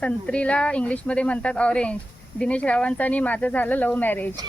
संत्रीला इंग्लिशमध्ये म्हणतात ऑरेंज दिनेश रावांचं आणि माझं झालं लव्ह मॅरेज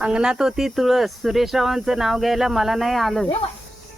अंगणात होती तुळस. सुरेश रावांचं नाव घ्यायला मला नाही आलं.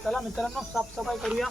चला मित्रांनो साफसफाई करूया.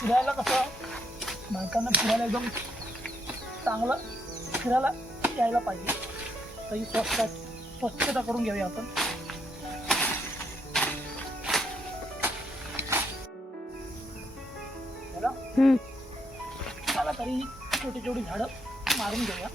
फिरायला कसं? बायकांना फिरायला एकदम चांगलं फिरायला यायला पाहिजे. तर ही स्वच्छ स्वच्छता करून घेऊया आपण. मला चला तरी छोटी छोटी झाडं मारून घेऊया.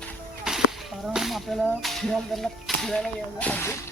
कारण आपल्याला फिरायला त्याला फिरायला यायला पाहिजे.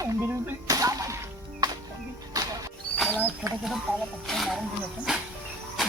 आंबिल मला छोट्या छोट्या पाला पक्ष मारून घेऊन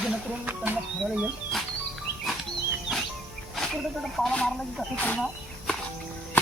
जेणेकरून त्यांना फिरायला येईल. छोट्या छोट्या पाला मारला की कसं त्यांना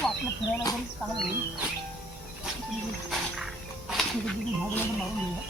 आपलं फिरायला एकदम चांगलं होईल छोटी छोटी झाडं वगैरे मारून घेऊया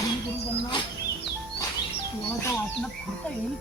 जेणेकरून त्यांना वनाच्या वाचनात फिरता येईल.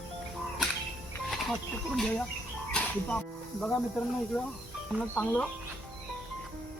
स्वच्छ करून घेऊया. इथं बघा मित्रांनो इकडं त्यांना चांगलं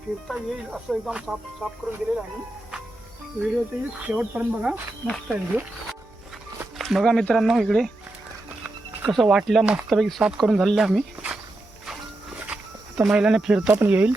फिरता येईल असं एकदम साफ साफ करून दिलेलं आहे. व्हिडिओ ते शेवटपर्यंत बघा. मस्त आहे व्हिडिओ. बघा मित्रांनो इकडे. कसं वाटलं मस्तपैकी साफ करून झालेलं आम्ही. तर महिलांना फिरता पण येईल.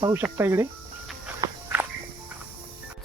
पाहू शकता इकडे.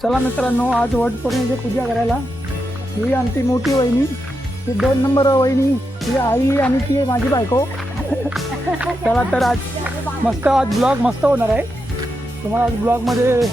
चला मित्रांनो आज वटपौर्णिमेची पूजा करायला. ही आमची मोठी वहिनी ही दोन नंबर वहिनी ही आई आणि ती माझी बायको. चला तर आज मस्त आज ब्लॉग मस्त होणार आहे. तुम्हाला आज ब्लॉगमध्ये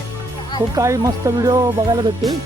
खूप काही मस्त व्हिडिओ बघायला भेटतील.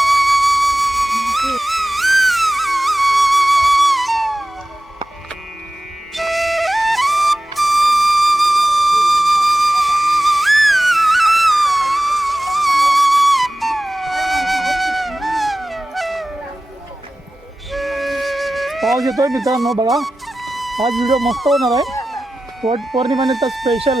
पाऊस येतोय मित्रांनो बघा. आज व्हिडिओ मस्त होणार आहे. वट पौर्णिमानिमित्त स्पेशल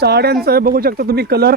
साड्यांचं आहे. बघू शकता तुम्ही कलर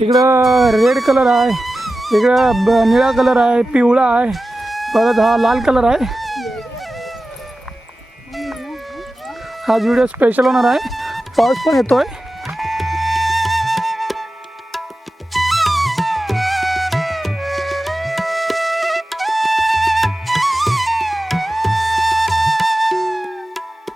इकडं रेड कलर आहे. इकडं ब निळा कलर आहे. पिवळा आहे. परत हा लाल कलर आहे. आज व्हिडिओ स्पेशल होणार आहे. पाऊस पण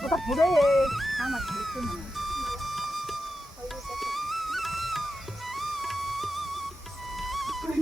Apa boleh? Amat gitu mana?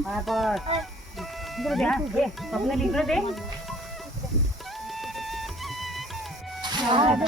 येतोय आता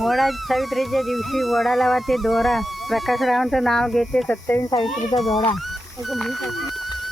वडा सावित्रीच्या दिवशी वडाला वाटे दोरा प्रकाशरावांचं नाव घेते सत्यावीस सावित्रीचा दोरा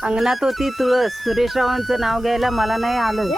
अंगणात होती तुळस. सुरेशरावांचं नाव घ्यायला मला नाही आलं.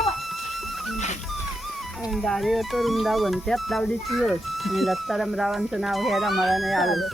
दारी तर वृंदावन त्यात लावली तुळस आणि दत्ताराम रावांचं नाव घ्यायला मला नाही आलं.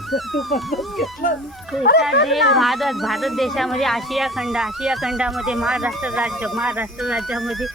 देश भारत भारत देशामध्ये आशिया खंड आशिया खंडामध्ये महाराष्ट्र राज्य महाराष्ट्र राज्यामध्ये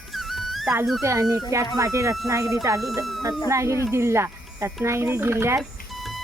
तालुके आणि त्यात माझे रत्नागिरी तालु रत्नागिरी जिल्हा. रत्नागिरी जिल्ह्यात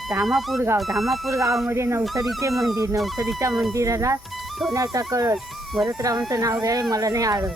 धामापूर गाव. धामापूर गावामध्ये नवसरीचे मंदिर नवसरीच्या मंदिराला सोन्याचा कळस भरतरावांचं नाव घ्यायला मला नाही आलं.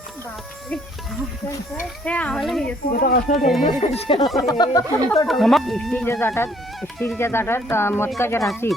स्टीलच्या ताटात स्टीलच्या ताटात अं, मोदकाच्या राशी.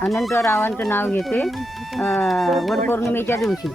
अनंतरावांचं नाव घेते अं, वटपौर्णिमेच्या दिवशी.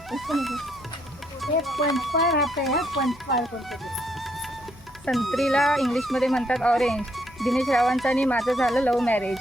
संत्रीला इंग्लिशमध्ये म्हणतात ऑरेंज दिनेश रावांचं आणि माझं झालं लव्ह मॅरेज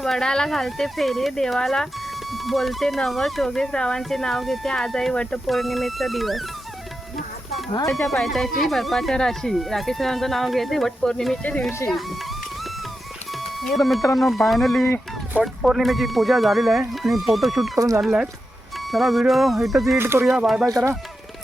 वडाला घालते फेरे देवाला बोलते नवं योगेश रावांचे नाव घेते आज आहे वटपौर्णिमेचा दिवस. त्याच्या पायथ्याशी बर्फाच्या राशी. रावांचं नाव घेते वटपौर्णिमेच्या दिवशी. तर मित्रांनो फायनली वट पौर्णिमेची पूजा झालेली आहे आणि फोटोशूट करून झालेले आहेत. चला व्हिडिओ इथंच एडिट करूया. बाय बाय करा.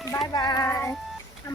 Bye bye